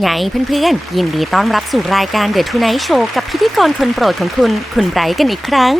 ไงเพื่อนๆ ยินดีต้อนรับสู่รายการ The Tonight Show กับพิธีกรคนโปรดของคุณ คุณไบรท์กันอีกครั้ง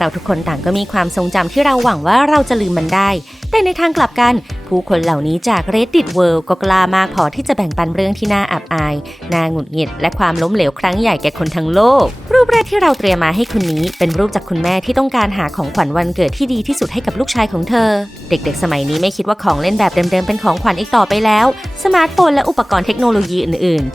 เราทุกคนต่างก็มีความทรงจำที่เราหวังว่าเราจะลืมมันได้ แต่ในทางกลับกัน ผู้คนเหล่านี้จาก Reddit World ก็กล้ามากพอที่จะแบ่งปันเรื่องที่น่าอับอาย น่าหงุดหงิด และความล้มเหลวครั้งใหญ่แก่คนทั้งโลก รูปแรกที่เราเตรียมมาให้คุณนี้ เป็นรูปจากคุณแม่ที่ต้องการหาของขวัญวันเกิดที่ดีที่สุดให้กับลูกชายของเธอ เด็กๆ สมัยนี้ไม่คิดว่าของเล่นแบบเดิมๆเป็นของขวัญอีกต่อไปแล้ว สมาร์ทโฟนและอุปกรณ์เทคโนโลยีอื่นๆ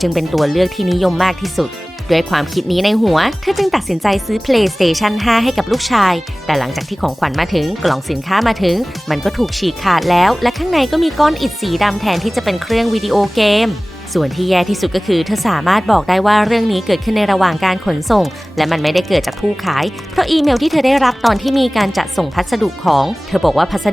จึงเป็นตัวเลือกที่นิยมมากที่สุด ด้วยความคิดนี้ในหัว เธอจึงตัดสินใจซื้อ PlayStation 5 ให้กับลูกชาย แต่หลังจากที่ของขวัญมาถึงกล่องสินค้ามาถึง มันก็ถูกฉีกขาดแล้ว และข้างในก็มีก้อนอิฐสีดำแทนที่จะเป็นเครื่องวิดีโอเกม ส่วนที่แย่ที่สุดก็คือเธอสามารถบอกได้ว่าเรื่องนี้เกิดขึ้นในระหว่างการขนส่ง และมันไม่ได้เกิดจากผู้ขาย เพราะอีเมลที่เธอได้รับตอนที่มีการจัดส่งพัสดุของ เธอบอกว่าพัส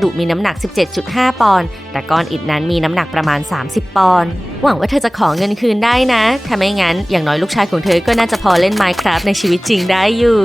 ดุมีน้ำหนัก 17.5 ปอนด์แต่ก้อนอิฐนั้นมีน้ำหนักประมาณ 30 ปอนด์หวังว่าเธอจะขอเงินคืนได้นะถ้าไม่งั้นอย่างน้อยลูกชายของเธอก็น่าจะพอเล่น Minecraft ในชีวิตจริงได้อยู่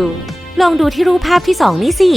ลองดูที่รูปภาพที่ 2 นี่สิ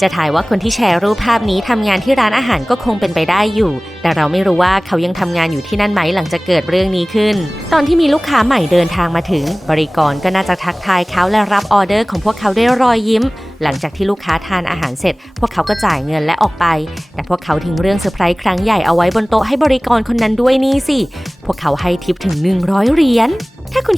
จะถ่ายว่าคนที่แชร์รูปภาพนี้ทำงานที่ร้านอาหารก็คงเป็นไปได้อยู่ แต่เราไม่รู้ว่าเขายังทำงานอยู่ที่นั่นไหมหลังจากเกิดเรื่องนี้ขึ้น ตอนที่มีลูกค้าใหม่เดินทางมาถึง บริกรก็น่าจะทักทายเขาและรับออเดอร์ของพวกเขาด้วยรอยยิ้ม หลังจากที่ลูกค้าทานอาหารเสร็จ พวกเขาก็จ่ายเงินและออกไป แต่พวกเขาทิ้งเรื่องเซอร์ไพรส์ครั้งใหญ่เอาไว้บนโต๊ะให้บริกรคนนั้นด้วยนี่สิ พวกเขาให้ทิปถึง 100 เหรียญ ถ้าคุณ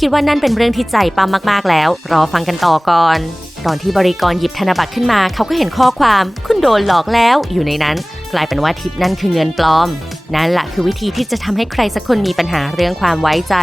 คิดว่านั่นเป็นเรื่องที่ใจปั๊มมากๆแล้ว รอฟังกันต่อก่อน ตอนที่บริกรหยิบธนบัตรขึ้นมา เขาก็เห็นข้อความคุณโดนหลอกแล้วอยู่ในนั้น กลายเป็นว่าทิปนั่นคือเงินปลอม นั่นแหละคือวิธีที่จะทำให้ใครสักคนมีปัญหาเรื่องความไว้ใจ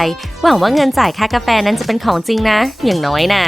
หวังว่าเงินจ่ายค่ากาแฟนั้นจะเป็นของจริงนะ อย่างน้อยน่ะ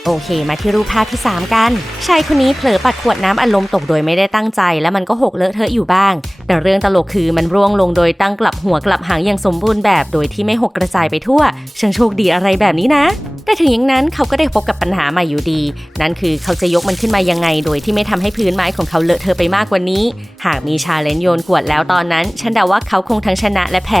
โอเค มาที่รูปภาพที่ 3 กัน ชายคนนี้เผลอปัดขวดน้ำอัดลมตกโดยไม่ได้ตั้งใจ แล้วมันก็หกเลอะเทอะอยู่บ้าง แต่เรื่องตลกคือมันร่วงลงโดยตั้งกลับหัวกลับหางอย่างสมบูรณ์แบบโดยที่ไม่หกกระจายไปทั่วช่างโชคดีอะไรแบบนี้นะ แต่ถึงอย่างนั้นเขาก็ได้พบกับปัญหาใหม่อยู่ดี นั่นคือเขาจะยกมันขึ้นมายังไง โดยที่ไม่ทำให้พื้นไม้ของเขาเลอะเทอะไปมากกว่านี้ หากมีชาเลนจ์โยนขวดแล้วตอนนั้น ฉันเดาว่าเขาคงทั้งชนะและแพ้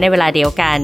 ในเวลาเดียวกัน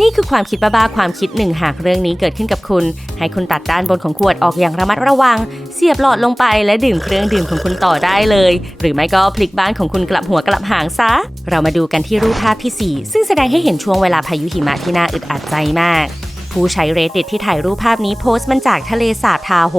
นี่คือความคิดบ้าๆความคิดหนึ่งหากเรื่องนี้เกิดขึ้นกับคุณ ให้คุณตัดด้านบนของขวดออกอย่างระมัดระวัง เสียบหลอดลงไปและดื่มเครื่องดื่มของคุณต่อได้เลย หรือไม่ก็พลิกบ้านของคุณกลับหัวกลับหางซะ เรามาดูกันที่รูปภาพที่ 4 ซึ่งแสดงให้เห็นช่วงเวลาพายุหิมะที่น่าอึดอัดใจมาก ผู้ใช้ Reddit ที่ถ่ายรูปภาพนี้โพสต์มันจากทะเลสาบทาโฮ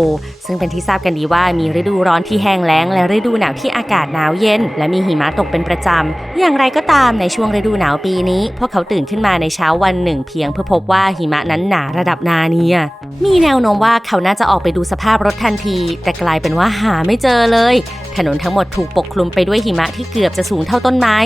ซึ่งเป็นที่ทราบกันดีว่ามีฤดูร้อนที่แห้งแล้ง และฤดูหนาวที่อากาศหนาวเย็น และมีหิมะตกเป็นประจำ อย่างไรก็ตามในช่วงฤดูหนาวปีนี้ พวกเขาตื่นขึ้นมาในเช้าวันหนึ่ง เพียงเพื่อพบว่าหิมะนั้นหนาระดับนาเนียมีแนวโน้มว่าเขาน่าจะออกไปดูสภาพรถทันที แต่กลายเป็นว่าหาไม่เจอเลย ถนนทั้งหมดถูกปกคลุมไปด้วยหิมะที่เกือบจะสูงเท่าต้นไม้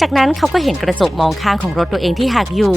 จากนั้นเขาก็เห็นกระจกมองข้างของรถตัวเองที่หักอยู่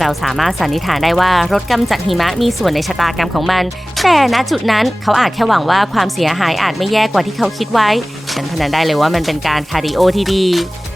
เราสามารถสันนิษฐานได้ว่ารถกำจัดหิมะมีส่วนในชะตากรรมของมัน แต่ณจุดนั้นเขาอาจแค่หวังว่าความเสียหายอาจไม่แย่กว่าที่เขาคิดไว้ฉันพนันได้เลยว่ามันเป็นการคาร์ดิโอที่ดี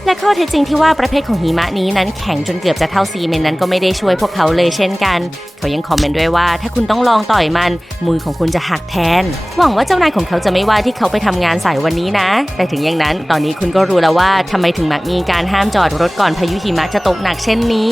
และข้อเท็จจริงที่ว่าประเภทของหิมะนี้นั้นแข็งจนเกือบจะเท่าซีเมนต์นั้นก็ไม่ได้ช่วยพวกเขาเลยเช่นกัน เขายังคอมเมนต์ด้วยว่า ถ้าคุณต้องลองต่อยมัน มือของคุณจะหักแทน หวังว่าเจ้านายของเขาจะไม่ว่าที่เขาไปทำงานสายวันนี้นะ แต่ถึงอย่างนั้นตอนนี้คุณก็รู้แล้วว่าทำไมถึงมักมีการห้ามจอดรถก่อนพายุหิมะจะตกหนักเช่นนี้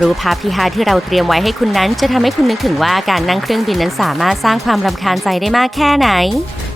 รูปภาพที่5ที่เราเตรียมไว้ให้คุณนั้น จะทำให้คุณนึกถึงว่าการนั่งเครื่องบินนั้นสามารถสร้างความรำคาญใจได้มากแค่ไหน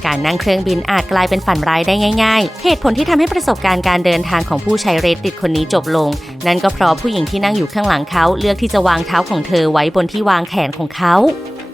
การนั่งเครื่องบินอาจกลายเป็นฝันร้ายได้ง่ายๆ เหตุผลที่ทำให้ประสบการณ์การเดินทางของผู้ใช้เรดติดคนนี้จบลง นั่นก็เพราะผู้หญิงที่นั่งอยู่ข้างหลังเขาเลือกที่จะวางเท้าของเธอไว้บนที่วางแขนของเขา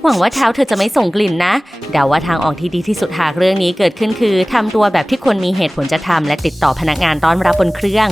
หวังว่าเท้าเธอจะไม่ส่งกลิ่นนะ เดาว่าทางออกที่ดีที่สุดหากเรื่องนี้เกิดขึ้นคือทำตัวแบบที่คนมีเหตุผลจะทำและติดต่อพนักงานต้อนรับบนเครื่อง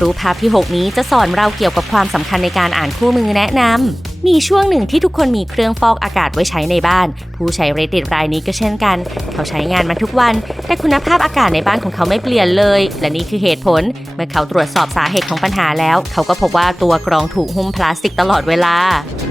รูปภาพที่ 6 นี้จะสอนเราเกี่ยวกับความสำคัญในการอ่านคู่มือแนะนำ มีช่วงหนึ่งที่ทุกคนมีเครื่องฟอกอากาศไว้ใช้ในบ้าน ผู้ใช้ Reddit รายนี้ก็เช่นกัน เขาใช้งานมันทุกวัน แต่คุณภาพอากาศในบ้านของเขาไม่เปลี่ยนเลย และนี่คือเหตุผล เมื่อเขาตรวจสอบสาเหตุของปัญหาแล้ว เขาก็พบว่าตัวกรองถูกหุ้มพลาสติกตลอดเวลา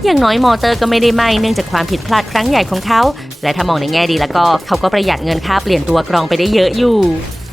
อย่างน้อยมอเตอร์ก็ไม่ได้ไหม้เนื่องจากความผิดพลาดครั้งใหญ่ของเขา และถ้ามองในแง่ดีแล้วก็เขาก็ประหยัดเงินค่าเปลี่ยนตัวกรองไปได้เยอะอยู่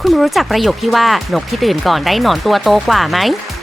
คุณรู้จักประโยคที่ว่านกที่ตื่นก่อนได้หนอนตัวโตกว่าไหม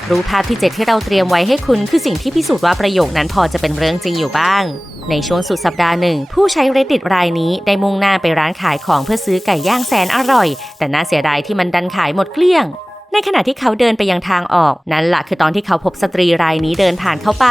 รูปภาพที่ 7 ที่เราเตรียมไว้ให้คุณคือสิ่งที่พิสูจน์ว่าประโยคนั้นพอจะเป็นเรื่องจริงอยู่บ้าง ในช่วงสุดสัปดาห์หนึ่ง ผู้ใช้ Reddit รายนี้ได้มุ่งหน้าไปร้านขายของเพื่อซื้อไก่ย่างแสนอร่อย แต่น่าเสียดายที่มันดันขายหมดเกลี้ยง ในขณะที่เขาเดินไปยังทางออก นั่นแหละคือตอนที่เขาพบสตรีรายนี้เดินผ่านเข้าไป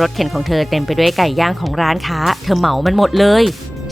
รถเข็นของเธอเต็มไปด้วยไก่ย่างของร้านค้า เธอเหมามันหมดเลย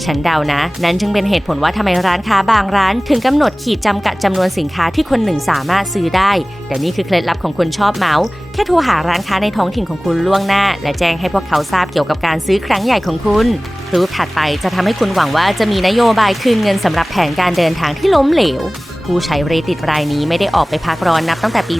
ฉันเดานะ นั่นจึงเป็นเหตุผลว่าทำไมร้านค้าบางร้าน ถึงกำหนดขีดจำกัดจำนวนสินค้าที่คนหนึ่งสามารถซื้อได้ แต่นี่คือเคล็ดลับของคนชอบเมาส์แค่โทรหาร้านค้าในท้องถิ่นของคุณล่วงหน้า และแจ้งให้พวกเขาทราบเกี่ยวกับการซื้อครั้งใหญ่ของคุณรูปถัดไปจะทำให้คุณหวังว่าจะมีนโยบายคืนเงินสำหรับแผนการเดินทางที่ล้มเหลว ผู้ใช้เรติดรายนี้ไม่ได้ออกไปพักร้อนนับตั้งแต่ปี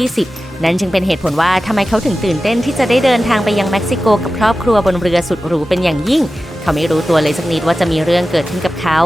2020 นั่นจึงเป็นเหตุผลว่าทำไมเขาถึงตื่นเต้นที่จะได้เดินทางไปยังเม็กซิโกกับครอบครัวบนเรือสุดหรูเป็นอย่างยิ่ง เขาไม่รู้ตัวเลยสักนิดว่าจะมีเรื่องเกิดขึ้นกับเขา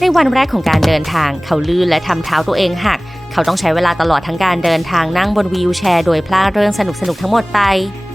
ในวันแรกของการเดินทาง เขาลื่นและทำเท้าตัวเองหัก เขาต้องใช้เวลาตลอดทั้งการเดินทางนั่งบนวีลแชร์โดยพลาดเรื่องสนุกสนุกทั้งหมดไป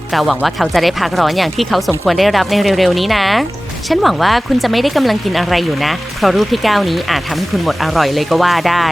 เราหวังว่าเขาจะได้พักร้อนอย่างที่เขาสมควรได้รับในเร็วๆนี้นะ ฉันหวังว่าคุณจะไม่ได้กำลังกินอะไรอยู่นะ เพราะรูปที่ก้าวนี้อาจทำให้คุณหมดอร่อยเลยก็ว่าได้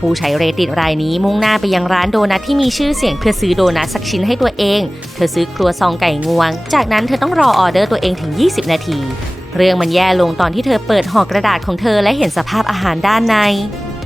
ผู้ใช้เรติดรายนี้มุ่งหน้าไปยังร้านโดนัทที่มีชื่อเสียงเพื่อซื้อโดนัทสักชิ้นให้ตัวเอง เธอซื้อครัวซองไก่งวง จากนั้นเธอต้องรอออเดอร์ตัวเองถึง 20 นาที เรื่องมันแย่ลงตอนที่เธอเปิดห่อกระดาษของเธอและเห็นสภาพอาหารด้านใน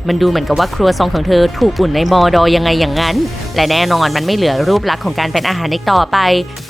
มันดูเหมือนกับว่าครัวซองของเธอถูกอุ่นในมอดอยังไงอย่างนั้น และแน่นอนมันไม่เหลือรูปลักษณ์ของการเป็นอาหารอีกต่อไป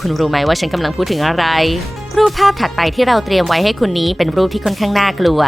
คุณรู้ไหมว่าฉันกำลังพูดถึงอะไร รูปภาพถัดไปที่เราเตรียมไว้ให้คุณนี้เป็นรูปที่ค่อนข้างน่ากลัว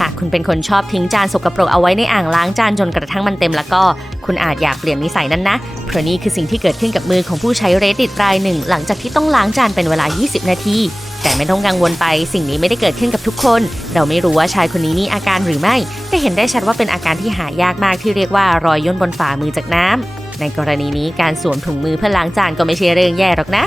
หากคุณเป็นคนชอบทิ้งจานสกปรกเอาไว้ในอ่างล้างจานจนกระทั่งมันเต็มแล้วก็ คุณอาจอยากเปลี่ยนนิสัยนั้นนะ เพราะนี่คือสิ่งที่เกิดขึ้นกับมือของผู้ใช้เรดิตรายหนึ่ง หลังจากที่ต้องล้างจานเป็นเวลา 20 นาที แต่ไม่ต้องกังวลไป สิ่งนี้ไม่ได้เกิดขึ้นกับทุกคน เราไม่รู้ว่าชายคนนี้มีอาการหรือไม่ แต่เห็นได้ชัดว่าเป็นอาการที่หายากมากที่เรียกว่ารอยย่นบนฝ่ามือจากน้ำในกรณีนี้การสวมถุงมือเพื่อล้างจานก็ไม่ใช่เรื่องแย่หรอกนะ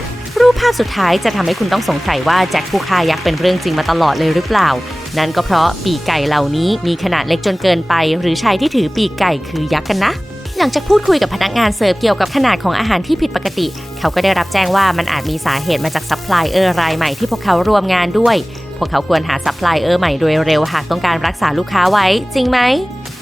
รูปภาพสุดท้ายจะทำให้คุณต้องสงสัยว่าแจ็คผู้ฆ่ายักษ์เป็นเรื่องจริงมาตลอดเลยหรือเปล่า นั่นก็เพราะปีกไก่เหล่านี้มีขนาดเล็กจนเกินไป หรือชายที่ถือปีกไก่คือยักษ์กันนะ หลังจากพูดคุยกับพนักงานเสิร์ฟเกี่ยวกับขนาดของอาหารที่ผิดปกติ เขาก็ได้รับแจ้งว่ามันอาจมีสาเหตุมาจากซัพพลายเออร์รายใหม่ที่พวกเขาร่วมงานด้วย พวกเขาควรหาซัพพลายเออร์ใหม่โดยเร็วหากต้องการรักษาลูกค้าไว้ จริงไหม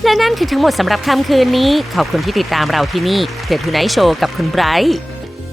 และนั่นคือทั้งหมดสำหรับค่ำคืนนี้ ขอบคุณที่ติดตามเราที่นี่เด e ทูไนท์โชว์กับคุณไบรท์